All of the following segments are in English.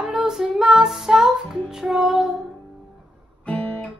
I'm losing my self-control. Yeah,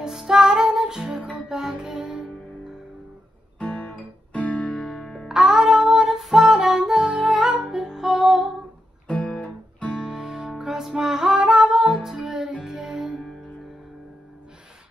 you're starting to trickle back in. I don't wanna fall down the rabbit hole. Cross my heart, I won't do it again.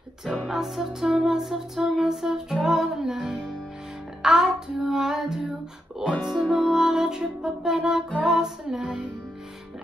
I tell myself, tell myself, tell myself, draw the line. And I do, I do.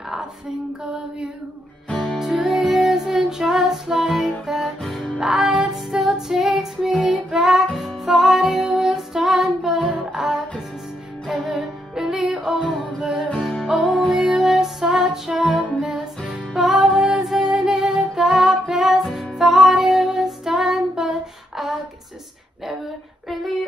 I think of you. Two years and just like that. Light still takes me back. Thought it was done, but I guess it's never really over. Oh, we were such a mess. But wasn't it the best? Thought it was done, but I guess it's never really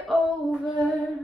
over.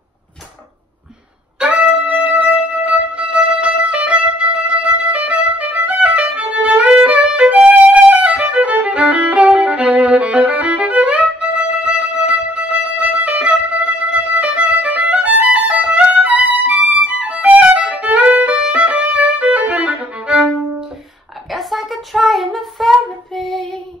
Guess I could try therapy.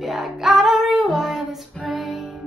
Yeah, I gotta rewire this brain.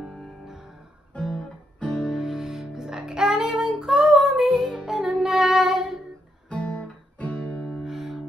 Cause I can't even go on the internet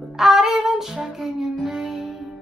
without even checking your name.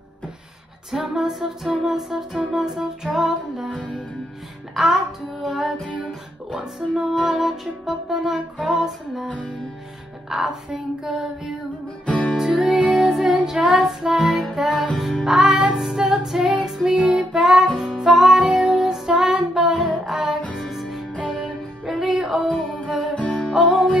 I tell myself, tell myself, tell myself, draw the line. And I do, I do. But once in a while trip up and I cross the line. And I think of you. Two years and just like that. Light still takes me back. Thought it was done, but I guess it's never really over. Oh, we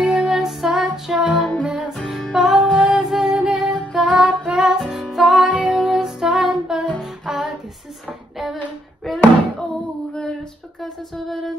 were such a mess. But wasn't it the best? Thought it was done, but I guess it's never really over. Just because it's over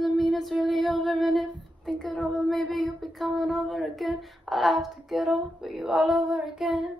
think it over, maybe you'll be coming over again. I'll have to get over you all over again.